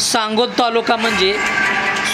सांगोल तालुका म्हणजे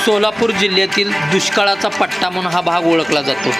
सोलापूर जिल्ह्यातील दुष्काळाचा पट्टा म्हणून हा भाग ओळखला जातो.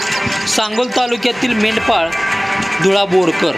सांगोल तालुक्यातील मेंढपाळ धुळा बोरकर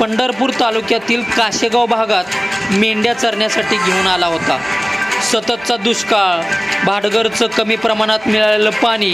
पंढरपूर तालुक्यातील काशेगाव भागात मेंढ्या चरण्यासाठी घेऊन आला होता. सततचा दुष्काळ भाटघरचं कमी प्रमाणात मिळालेलं पाणी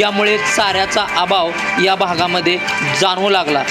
यामुळे चाऱ्याचा अभाव या भागामध्ये जाणवू लागला.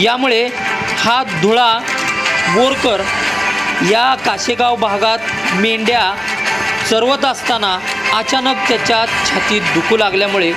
यामुळे हा धुळा बोरकर या काशेगाव भागात मेंढ्या चरवत असताना अचानक त्याच्या छातीत दुखू लागल्यामुळे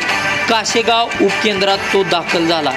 काशेगाव उपकेंद्रात तो दाखल झाला.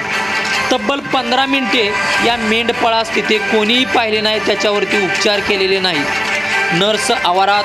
तब्बल पंधरा मिनिटे या मेंढपाळास तिथे कोणीही पाहिले नाही त्याच्यावरती उपचार केलेले नाहीत नर्स आवारात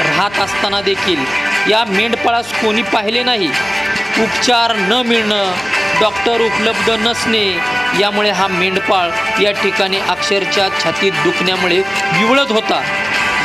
राहत असताना देखील या मेंढपाळास कोणी पाहिले नाही. उपचार न मिळणं डॉक्टर उपलब्ध नसणे यामुळे हा मेंढपाळ या ठिकाणी अक्षरच्या छातीत दुखण्यामुळे विवळत होता.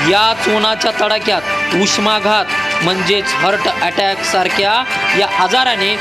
या चोनाच्या तडाक्यात उष्माघात म्हणजेच हार्ट अटॅकसारख्या या आजाराने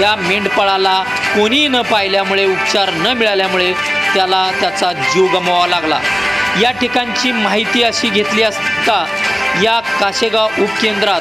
या मेंढपाळाला कोणीही न पाहिल्यामुळे उपचार न मिळाल्यामुळे त्याला त्याचा जीव गमवावा लागला. या ठिकाणची माहिती अशी घेतली असता या काशेगाव उपकेंद्रात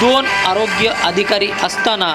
दोन आरोग्य अधिकारी असताना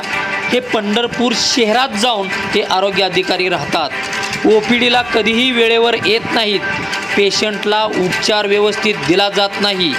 हे पंढरपूर शहरात जाऊन ते आरोग्य अधिकारी राहतात. ओ पी डीला कधीही वेळेवर येत नाहीत. पेशंटला उपचार व्यवस्थित दिला जात नाही.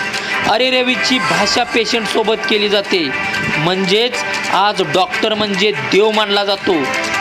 अरे रवीची भाषा पेशंटसोबत केली जाते. म्हणजेच आज डॉक्टर म्हणजे देव मानला जातो.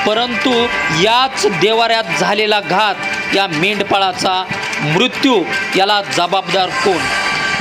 परंतु याच देवाऱ्यात झालेला घात या मेंढपाळाचा मृत्यू याला जबाबदार कोण?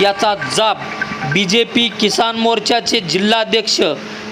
याचा जाब बी जे पी किसान मोर्चाचे जिल्हाध्यक्ष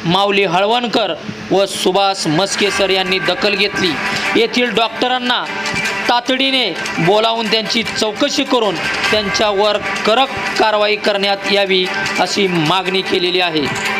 माऊली हळवणकर व सुभाष मस्केसर यांनी दखल घेतली. येथील डॉक्टरांना तातडीने बोलावून त्यांची चौकशी करून त्यांच्यावर कडक कारवाई करण्यात यावी अशी मागणी केलेली आहे.